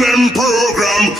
them program.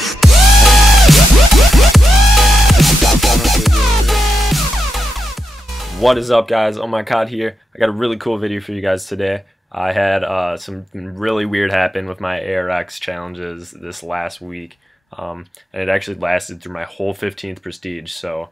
What is up, guys? Oh my god, here. I got a really cool video for you guys today. I had uh, some really weird happen with my ARX challenges this last week. Um, and it actually lasted through my whole 15th prestige. So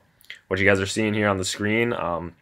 what you guys are seeing here on the screen um,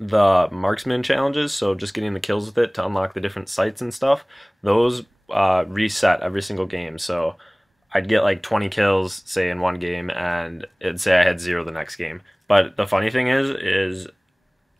the marksman challenges, so just getting the kills with it to unlock the different sights and stuff, those uh, reset every single game. So I'd get like 20 kills, say in one game, and it'd say I had zero the next game. But the funny thing is, is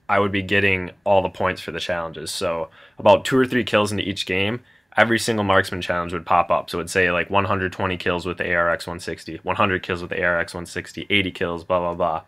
I would be getting all the points for the challenges. So about two or three kills into each game, every single marksman challenge would pop up. So it'd say like 120 kills with the ARX 160, 100 kills with the ARX 160, 80 kills, blah blah blah,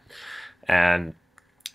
and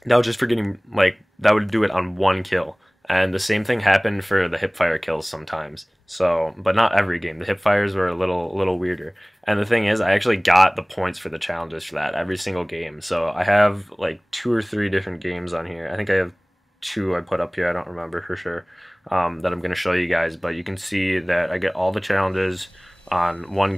was just for getting like that would do it on one kill. And the same thing happened for the hipfire kills sometimes. So, but not every game. The hipfires were a little a little weirder. And the thing is, I actually got the points for the challenges for that every single game. So I have like two or three different games on here. I think I have two I put up here. I don't remember for sure um, that I'm going to show you guys. But you can see that I get all the challenges on one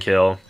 kill,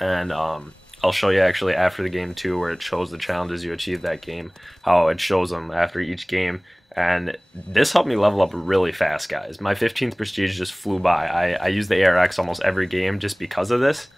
and um, I'll show you actually after the game too, where it shows the challenges you achieve that game, how it shows them after each game. And this helped me level up really fast, guys. My 15th prestige just flew by. I, I use the ARX almost every game just because of this.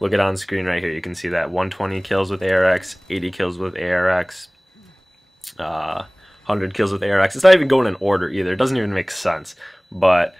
Look at on screen right here. You can see that 120 kills with ARX, 80 kills with ARX, uh, 100 kills with ARX. It's not even going in order either. It doesn't even make sense. But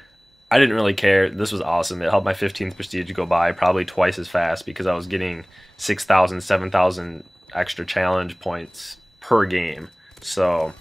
I didn't really care. This was awesome. It helped my 15th prestige go by probably twice as fast because I was getting 6,000, 7,000 extra challenge points per game. So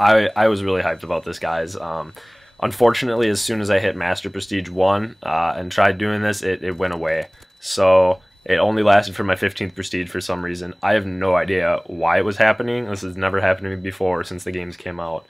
I I was really hyped about this, guys. Um, unfortunately, as soon as I hit Master Prestige 1 uh, and tried doing this, it, it went away. So it only lasted for my 15th Prestige for some reason. I have no idea why it was happening. This has never happened to me before since the games came out.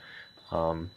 Um,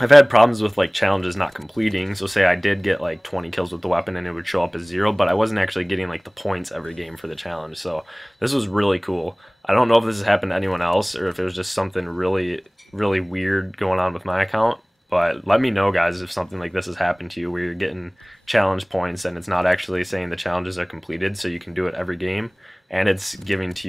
I've had problems with like challenges not completing. So say I did get like 20 kills with the weapon and it would show up as zero, but I wasn't actually getting like the points every game for the challenge. So this was really cool. I don't know if this has happened to anyone else or if it was just something really, really weird going on with my account. But let me know, guys, if something like this has happened to you where you're getting challenge points and it's not actually saying the challenges are completed, so you can do it every game, and it's giving to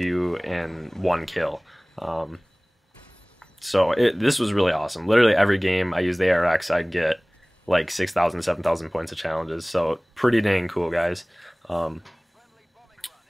you in one kill. Um, so it, this was really awesome. Literally every game I use the ARX, I'd get like 6,000, 7,000 points of challenges. So pretty dang cool, guys. Um,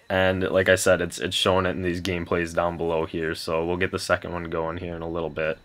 and like I said, it's it's showing it in these gameplays down below here. So we'll get the second one going here in a little bit.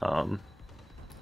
Um,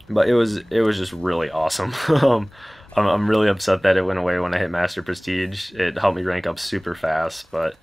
but it was it was just really awesome. um, I'm, I'm really upset that it went away when I hit Master Prestige. It helped me rank up super fast, but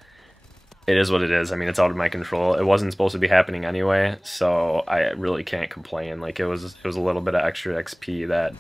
it is what it is. I mean, it's out of my control. It wasn't supposed to be happening anyway, so I really can't complain. Like it was, it was a little bit of extra XP that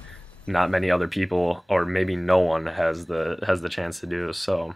not many other people, or maybe no one, has the has the chance to do. So,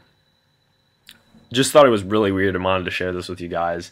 just thought it was really weird and wanted to share this with you guys.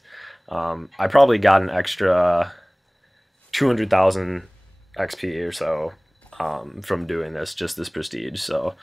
Um, I probably got an extra two hundred thousand XP or so um, from doing this, just this prestige. So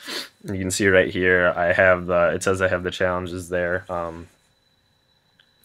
you can see right here, I have the. It says I have the challenges there. Um,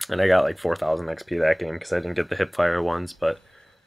and I got like 4,000 XP that game because I didn't get the hipfire ones, but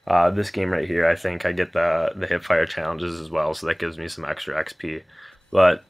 uh, this game right here, I think I get the the hipfire challenges as well, so that gives me some extra XP. But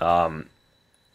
um,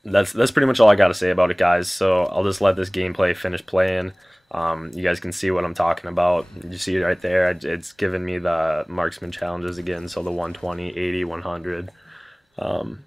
that's that's pretty much all I got to say about it, guys. So I'll just let this gameplay finish playing. Um, you guys can see what I'm talking about. You see it right there. It's giving me the marksman challenges again. So the 120, 80, 100. Um,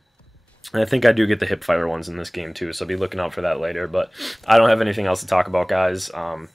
I think I do get the hip fire ones in this game too, so I'll be looking out for that later. But I don't have anything else to talk about, guys. Um,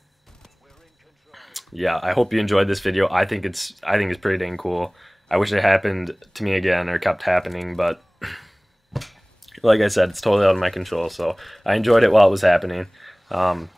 yeah, I hope you enjoyed this video. I think it's I think it's pretty dang cool. I wish it happened to me again or kept happening, but like I said, it's totally out of my control. So I enjoyed it while it was happening. Um,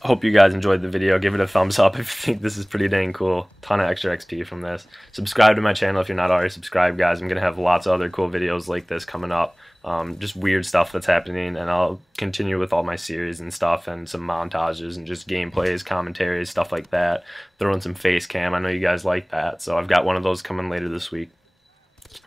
hope you guys enjoyed the video. Give it a thumbs up if you think this is pretty dang cool. Ton of extra XP from this. Subscribe to my channel if you're not already subscribed, guys. I'm going to have lots of other cool videos like this coming up. Um, just weird stuff that's happening, and I'll continue with all my series and stuff, and some montages and just gameplays, commentaries, stuff like that. Throwing some face cam. I know you guys like that, so I've got one of those coming later this week.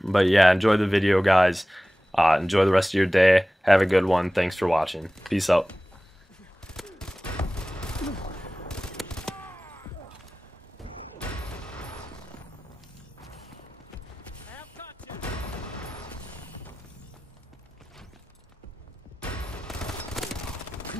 But yeah, enjoy the video, guys. Uh, enjoy the rest of your day. Have a good one. Thanks for watching. Peace out.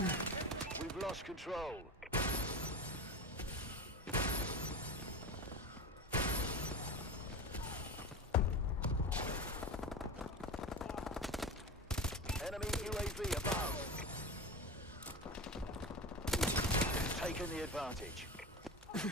We've lost control. Enemy UAV above. Taking the advantage.